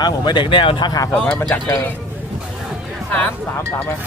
าผมไปเด็กเนี่ยมันทักหาผมมันอยากเจอสามสามสามเลย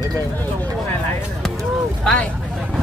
นิดนึงไป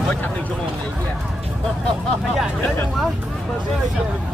รถจับหนึ่งชั่วโมงเลยไอ้เหี้ยขยะเยอะจังวะเบอร์เกอร์เยอะเ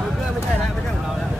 บอร์เกอร์ไม่ใช่แล้วไม่ใช่ของเราแล้ว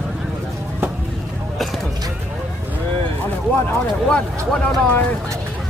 เอาหน่อยอ้วนเอาหน่อยอ้วนอ้วนเอาหน่อย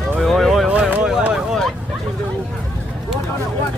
โอ้ยโอ้ยโอ้ยโอ้ยโอ้ยโอ้ยโอ้ยอ้วนเอาหน่อยอ้วน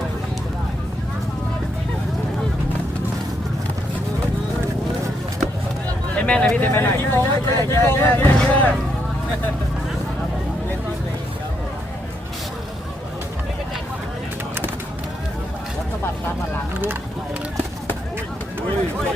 เต้น แม่นเลยพี่เต้นแม่นหน่อยกี่โมงกี่โมง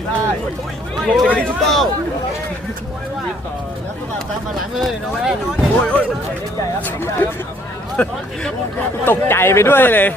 ได้โลกดิจิตอลแล้วสมัครตามมาหลังเลยนะเว้ยโอ้ยโอ้ยตกใจไปด้วยเลย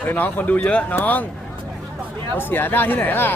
เฮ้ยน้องคนดูเยอะน้อง เอาเสียได้ที่ไหนล่ะ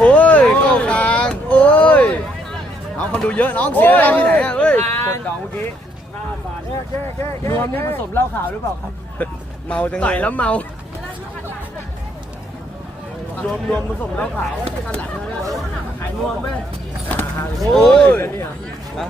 โอ้ยเข้ากลาง โอ้ย น้องคนดูเยอะน้องเสียได้ที่ไหนอะเอ้ยกดดองเมื่อกี้รวมนี่ผสมเหล้าขาวหรือเปล่าครับ เมาจังเลยต่อยแล้วเมารวมรวมผสมเหล้าขาวขายรวมไหมโอ้ยฮะ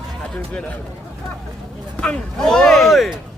โอ้ยห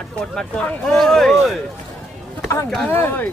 มัดกดหมัดกดโอ้ยโอ้ย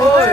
โอ้ย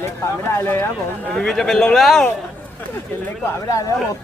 เล็กกว่าไม่ได้เลยครับผมคือจะเป็นลมแล้วกินเล็กกว่าไม่ได้แล้วผม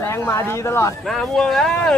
แรงมาดีตลอดหน้าม่วงแล้ว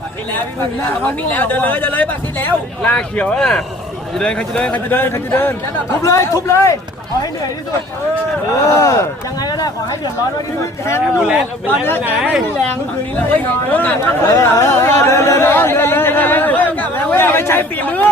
ปักที่แล้วพี่ปักที่แล้วปักที่แล้วเดินเลยเดินเลยปักที่แล้วหน้าเขียวน่ะจะเดินใครจะเดินใครจะเดินใครจะเดินทุบเลยทุบเลย เอาให้เหนื่อยที่สุดเออยังไงก็ได้ขอให้เดือดร้อนไว้ที่สุดแทนดูแลตอนนี้แทนไม่มีแรงเมื่อคืนนี้เลยเออเออเออเออเดินเดินน้องเดินเดินเดินเดินอย่าไปใช้ฝีมือ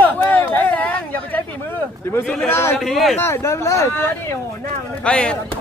ใช้แรงอย่าไปใช้ฝีมือฝีมือสู้ไม่ได้สู้ไม่ได้เดินไปเลยตัวนี่โอ้โหหน้ามันไม่เฮ้ย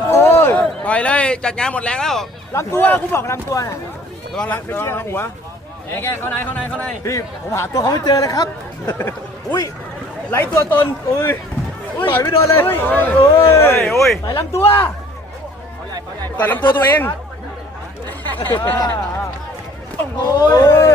โอ้ยปล่อยเลยจัดงานหมดแรงแล้วลำตัวกูบอกลำตัวน่ะระวังหลังระวังหลังหัวแกเข้าในเข้าในเข้าในพี่ผมหาตัวเขาไม่เจอเลยครับ อุ้ยไร้ตัวตน อุ้ย ต่อยไม่โดนเลยโอ้ยโอ้ยใส่ลำตัวต่อยลำตัวตัวเองโอ้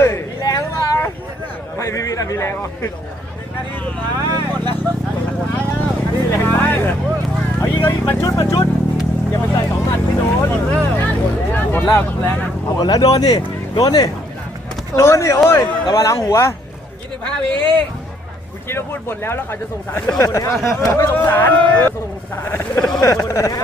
ยมีแรงมาไม่พี่พี่น่ะมีแรงอะนาทีสุดท้ายหมดแล้วนี่แรงไปเอาอีกเอาอีกมันชุดมันชุดอย่าไปใส่สองพันไม่โดนเออหมดแล้วแรงหมดแล้วโดนดิโดนดิโดนดิโอ้ยระวังหลังหัวยี่สิบห้าวิ คุณคิดว่าพูดหมดแล้วแล้วเขาจะสงสารเราคนนี้ไม่สงสารสงสารคนนี้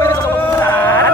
ไม่สงสาร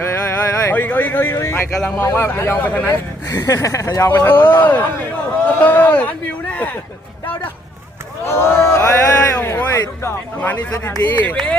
เฮ้ยเฮ้ยเฮ้ยเฮ้ยเอาอีกเอาอีกเอาอีกเอาอีกไม่กำลังมองว่าพยองไปทางนั้นพยองไปทางนั้นโอ้ยโอ้ยล้านวิวแน่เดาเดาเฮ้ยเฮ้ยโอ้ยมานี่ซะดีวิ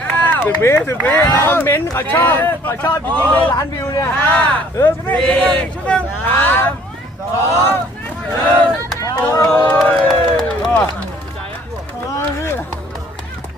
เก้าสิบวิสิบวิคอมเมนต์เขาชอบเขาชอบจริงๆเลยล้านวิวเนี่ยห้าเออสี่ชุดหนึ่งสามสองหนึ่งโอ้ย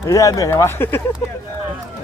เฮียเหนื่อยยังวะ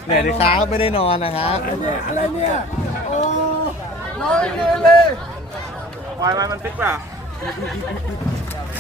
เหนื่อยดิครับไม่ได้นอนนะครับอะไรเนี่ยน้อยเลยๆปล่อยมันมันฟิกกว่า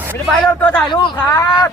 ไม่ได้ไปเริ่มตัวถ่ายรูปครับ